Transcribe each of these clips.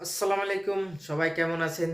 আসসালামু আলাইকুম, সবাই কেমন আছেন?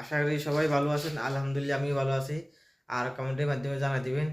আশা করি সবাই ভালো আছেন, আলহামদুলিল্লাহ আমিও ভালো আছি। আর কমেন্টের মাধ্যমে জানা দিবেন।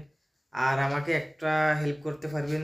আর আমাকে একটা হেল্প করতে পারবেন।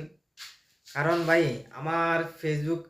কারণ ভাই, আমার ফেসবুক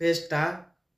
পেজটা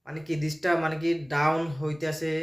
মানে কি দিসটা মানে কি ডাউন হইতেছে,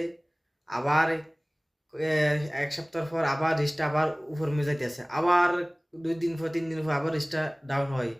আবার এক সপ্তাহ পর আবার রিস্টা আবার উপর মে যাইতেছে। আবার দুই দিন পর, তিন দিন পর আবার রিস্টা ডাউন হয়।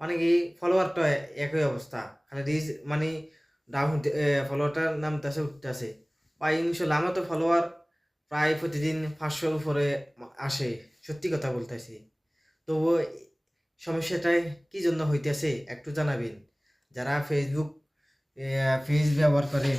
মানে কি ফলোয়ারটা একই অবস্থা। খালি রিস মানে ডাউন ফলোয়ারটার নামতেছে উঠতেছে বা ইনশাল্লাহ আমার তো ফলোয়ার প্রায় প্রতিদিন পাঁচশোর উপরে আসে, সত্যি কথা বলতেছি তবুও সমস্যাটাই কি জন্য হইতেছে একটু জানাবেন। যারা ফেসবুক পেজ ব্যবহার করেন,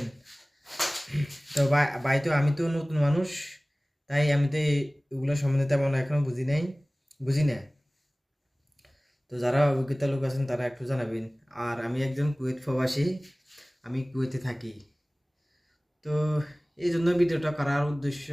তো ভাই তো আমি তো নতুন মানুষ, তাই আমি তো এগুলো সম্বন্ধে তেমন এখনও বুঝি নাই, বুঝি না। তো যারা অভিজ্ঞতা লোক আছেন তারা একটু জানাবেন। আর আমি একজন কুয়েত প্রবাসী আমি কুয়েতে থাকি। তো এই জন্য ভিডিওটা করার উদ্দেশ্য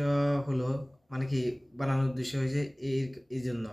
হলো মানে কি, বানানোর উদ্দেশ্য হয়েছে এই এই জন্য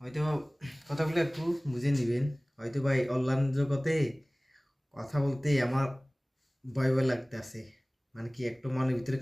হয়তো কথাগুলো একটু বুঝে নেবেন। হয়তো ভাই অনলাইন জগতে কথা বলতে আমার ভয় ভয় লাগতে আছে মানে কি, একটু মনের ভিতরে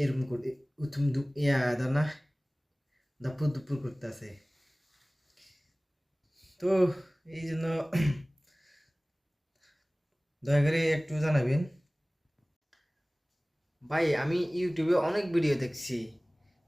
এরকম করে, উথুম ইয়া, দানা দাপুর দুপুর করতে আছে তো এই জন্য দয়া করে একটু জানাবেন। ভাই, আমি ইউটিউবে অনেক ভিডিও দেখছি,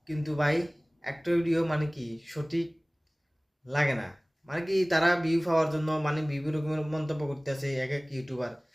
কিন্তু ভাই, একটা ভিডিও মানে কি সঠিক লাগে না। মানে কি তারা ভিউ পাওয়ার জন্য মানে বিভিন্ন রকমের মন্তব্য করতেছে, এক এক ইউটিউবার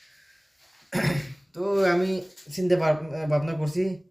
তো আমি চিন্তা ভাব- ভাবনা করছি,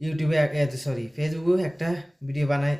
ইউটিউবে সরি ফেসবুকে একটা ভিডিও বানাই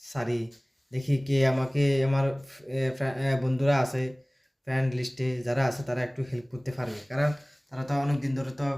সারি। দেখি কে আমাকে, আমার বন্ধুরা আছে ফ্রেন্ড লিস্টে যারা আছে তারা একটু হেল্প করতে পারবে। কারণ তারা তো অনেক দিন ধরে তো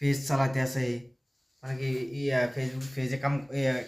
পেজ চালাতে আছে মানে কি ইয়া ফেসবুক পেজে কাম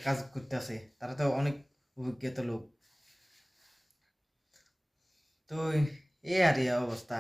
কাজ করতে আছে। তারা তো অনেক অভিজ্ঞতা লোক। তো এই আর অবস্থা।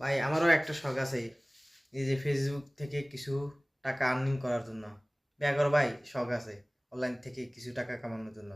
ভাই, আমারও একটা শখ আছে, এই যে ফেসবুক থেকে কিছু টাকা আর্নিং করার জন্য। ব্যাগর ভাই, শখ আছে অনলাইন থেকে কিছু টাকা কামানোর জন্য।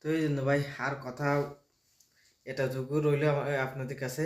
তো এই জন্য ভাই আর কথা এটা যোগ্য রইল আপনাদের কাছে।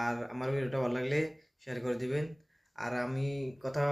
আর আমার ভিডিওটা ভালো লাগলে শেয়ার করে দিবেন। আর আমি কথা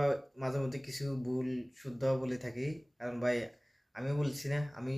মাঝে মধ্যে কিছু ভুল, শুদ্ধ বলে থাকি। কারণ ভাই আমি বলছি না, আমি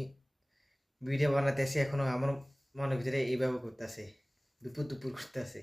ভিডিও বানাতে বানাতেছি এখনও আমার মনের ভিতরে এইভাবে করতেছে। দুপুর দুপুর করতেছে।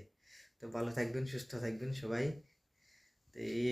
তো ভালো থাকবেন, সুস্থ থাকবেন সবাই। তো এই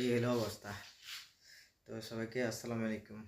এই হলো অবস্থা। তো সবাইকে আসসালামু আলাইকুম।